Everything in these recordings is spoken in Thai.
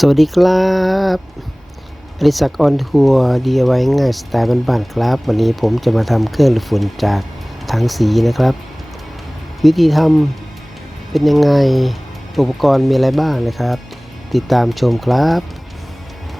สวัสดีครับอริศักดิ์ออนทัวร์ DIY ง่ายสไตล์บ้านๆครับ วันนี้ผมจะมาทำเครื่องดูดฝุ่นจากถังสีนะครับ วิธีทำเป็นยังไงอุปกรณ์มีอะไรบ้างนะครับ ติดตามชมครับ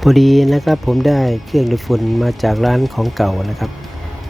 พอดีนะครับผมได้เครื่องดูดฝุ่นมาจากร้านของเก่านะครับ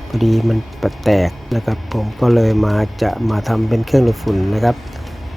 พอดีมันปแตกนะครับ ผมก็เลยมาจะมาทำเป็นเครื่องดูดฝุ่นนะครับ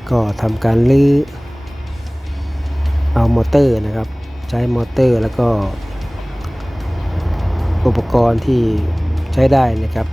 ก็ทำการลื้อ เอามอเตอร์นะครับ ใช้มอเตอร์แล้วก็ อุปกรณ์ที่ใช้ได้นะครับ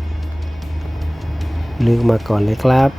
ลือมาก่อนเลยครับ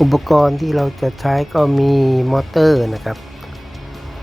อุปกรณ์ที่เราจะใช้ก็มีมอเตอร์นะครับ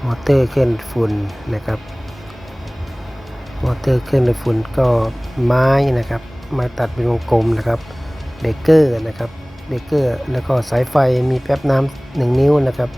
มอเตอร์เครื่องดูดฝุ่นนะครับ มอเตอร์เครื่องดูดฝุ่นก็ไม้นะครับไม้ตัดเป็นวงกลมนะครับเบเกอร์นะครับเบเกอร์แล้วก็สายไฟมีแป๊บน้ำหนึ่งนิ้วนะครับ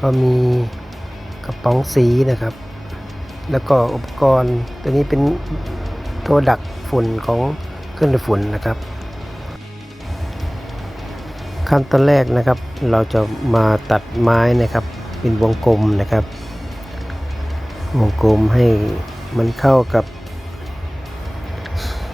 ก็มีกระป๋องสีนะครับ แล้วก็อุปกรณ์ตัวนี้เป็นโทรดักฝุ่นของเครื่องดูดฝุ่นนะครับ ขั้นตอนแรกนะครับ เราจะมาตัดไม้นะครับ เป็นวงกลมนะครับ วงกลมให้มันเข้ากับ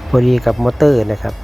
พอดีกับมอเตอร์นะครับ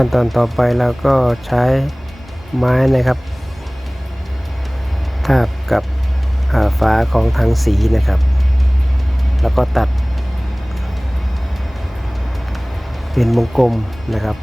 ขั้นตอนต่อไปเราก็ใช้ไม้นะครับทาบกับฝาของถังสีนะครับ แล้วก็ตัด เป็นวงกลมนะครับ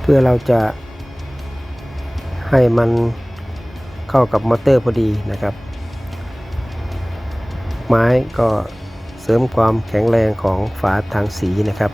เพื่อเราจะให้มันเข้ากับมอเตอร์พอดีนะครับ ไม้ก็ เสริมความแข็งแรงของฝาทางสีนะครับ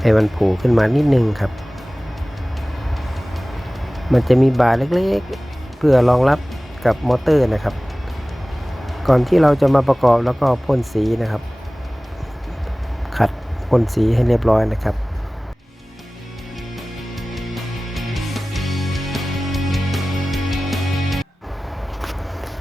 ให้มันผูขึ้นมานิดนึงครับ มันจะมีบาร์เล็กๆ เพื่อรองรับกับมอเตอร์นะครับ ก่อนที่เราจะมาประกอบแล้วก็พ่นสีนะครับ ขัดพ่นสีให้เรียบร้อยนะครับ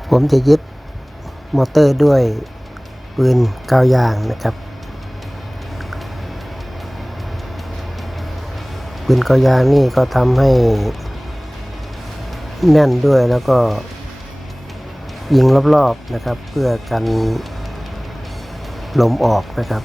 ผมจะยึด มอเตอร์ด้วยปืนกาวยางนะครับปืนกาวยางนี่ก็ทำให้แน่นด้วยแล้วก็ยิงรอบๆนะครับ เพื่อกันลมออกนะครับ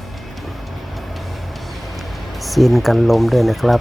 ซีนกันลมด้วยนะครับ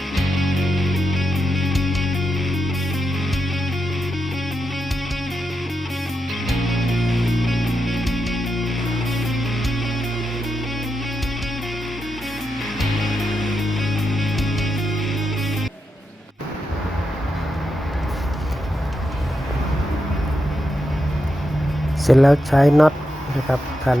ร็จแล้วใช้น็อตนะครับขัน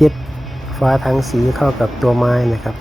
ยึดฝาถังสีเข้ากับตัวไม้นะครับ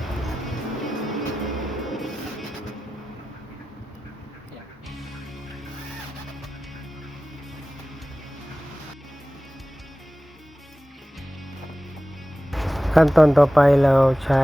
ขั้นตอนต่อไปเราใช้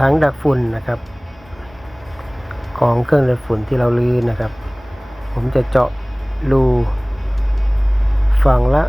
ถังดักฝุ่นนะครับ ของเครื่องดูดฝุ่นที่เราลื้อนะครับ ผมจะเจาะรูฝั่งละ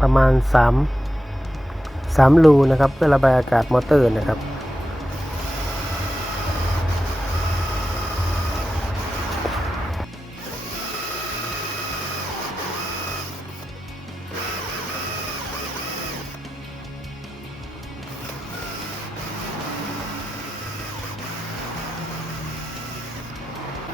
ประมาณ 3 3รูนะครับ เพื่อระบายอากาศมอเตอร์นะครับ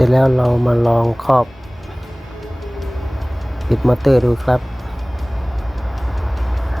สร็จแล้วเรามาลองครอบ ปิดมอเตอร์ดูครับ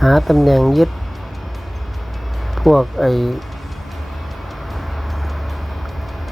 หาตำแหน่งยึด พวกไอ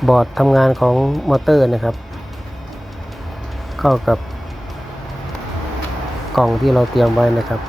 บอร์ดทำงานของมอเตอร์นะครับ เข้ากับกล่องที่เราเตรียมไว้นะครับ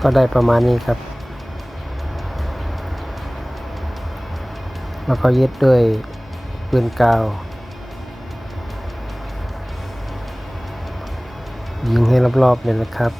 ก็ได้ประมาณนี้ครับ แล้วก็ยึดด้วย ปืนกาว ยิงให้รอบๆเลยนะครับ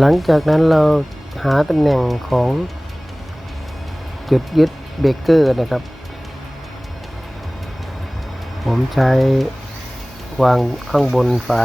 หลังจากนั้นเราหาตำแหน่งของจุดยึดเบรกเกอร์นะครับ ผมใช้วางข้างบนฝา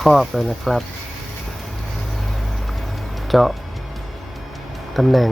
ครอบเลยนะครับ เจาะตำแหน่ง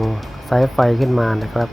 สายไฟขึ้นมานะครับ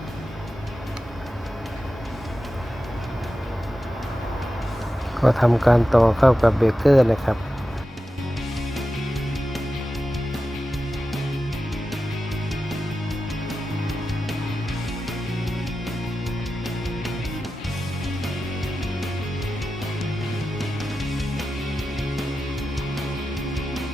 ก็ทำการต่อเข้ากับเบรกเกอร์นะครับ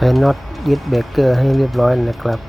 ใช้น็อตยึดเบรกเกอร์ให้เรียบร้อยนะครับ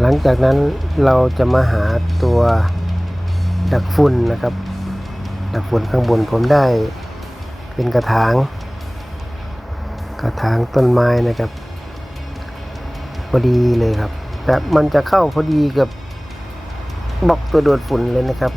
หลังจากนั้นเราจะมาหาตัวดักฝุ่นนะครับ ดักฝุ่นข้างบนผมได้เป็นกระถาง กระถางต้นไม้นะครับ พอดีเลยครับแบบมันจะเข้าพอดีกับบล็อกตัวโดดฝุ่นเลยนะครับ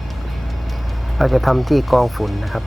เราจะทำที่กองฝุ่นนะครับ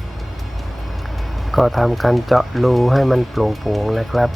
ก็ทำการเจาะรูให้มันโปร่งๆนะครับ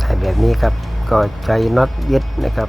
ใส่แบบนี้ครับก็ใจน็อตยึดนะครับ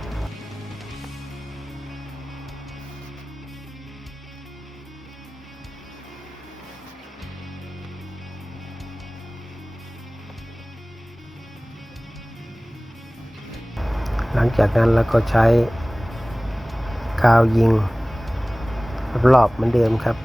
ลังจากนั้นเราก็ใช้กาวยิงรอบๆเหมือนเดิมครับ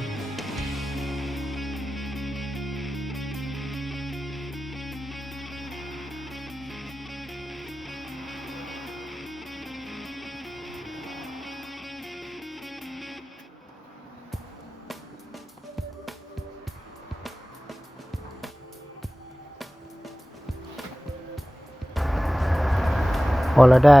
พอเราได้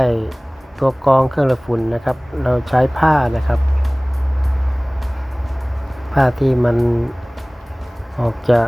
ตัวกรองเครื่องระฝุ่นนะครับ เราใช้ผ้านะครับ ผ้าที่มันออกจะ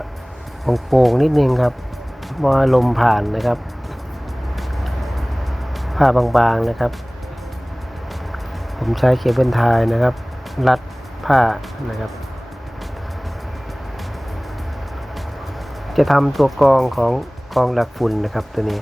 โป่งๆนิดนึงครับว่าลมผ่านนะครับ ผ้าบางๆนะครับ ผมใช้เคเบิลไทยนะครับ รัดผ้านะครับ จะทำตัวกรองของกรองดักฝุ่นนะครับตัวนี้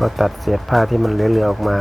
ก็ตัดเศษผ้าที่มันเหลือๆออกมา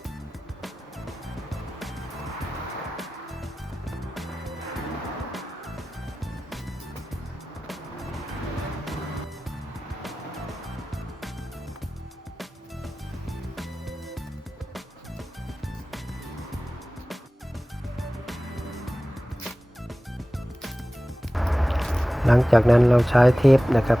ลังจากนั้นเราใช้เทปนะครับ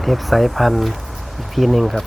เทปสายพันธุ์อีกทีหนึ่งครับ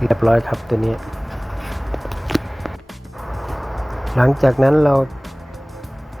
เรียบร้อยครับตัวนี้ หลังจากนั้นเรา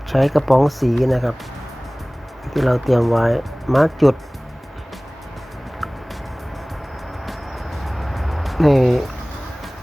ใช้กระป๋องสีนะครับ ที่เราเตรียมไว้มาร์กจุดให้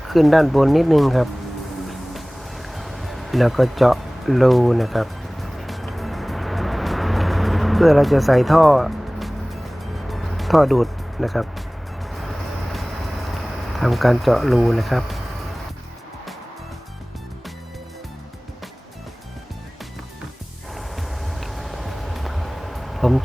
ขึ้นด้านบนนิดนึงครับ แล้วก็เจาะรูนะครับ เพื่อเราจะใส่ท่อ ท่อดูดนะครับทำการเจาะรูนะครับ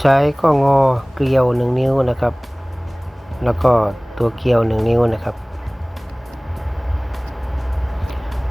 ใช้ข้องอเกลียวหนึ่งนิ้วนะครับ แล้วก็ตัวเกลียวหนึ่งนิ้วนะครับ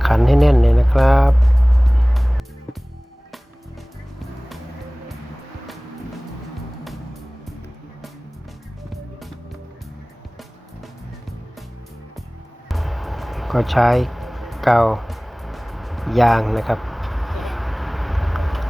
ขันให้แน่นเลยนะครับก็ใช้เกาวยางนะครับ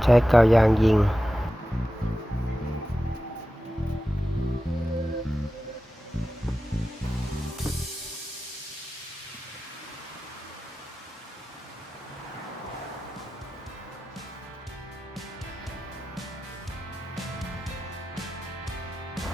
ใช้เกาวยางยิง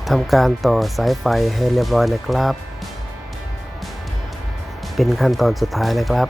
ทำการต่อสายไฟให้เรียบร้อยนะครับ เป็นขั้นตอนสุดท้ายนะครับ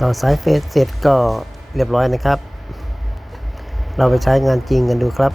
ต่อสายเฟสเสร็จก็เรียบร้อยนะครับ เราไปใช้งานจริงกันดูครับ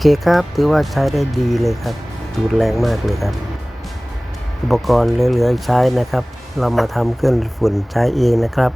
เคครับ ถือว่าใช้ได้ดีเลยครับ ดูดแรงมากเลยครับ อุปกรณ์เหลือๆใช้นะครับ เรามาทำเครื่องฝุ่นใช้เองนะครับ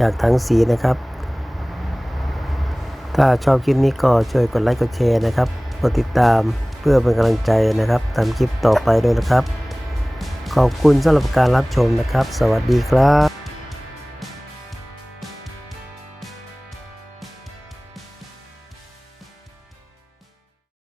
จากถังสีนะครับ ถ้าชอบคลิปนี้ก็ช่วยกดไลค์กดแชร์นะครับกดติดตามเพื่อเป็นกำลังใจนะครับทำคลิปต่อไปด้วยนะครับ ขอบคุณสำหรับการรับชมนะครับ สวัสดีครับ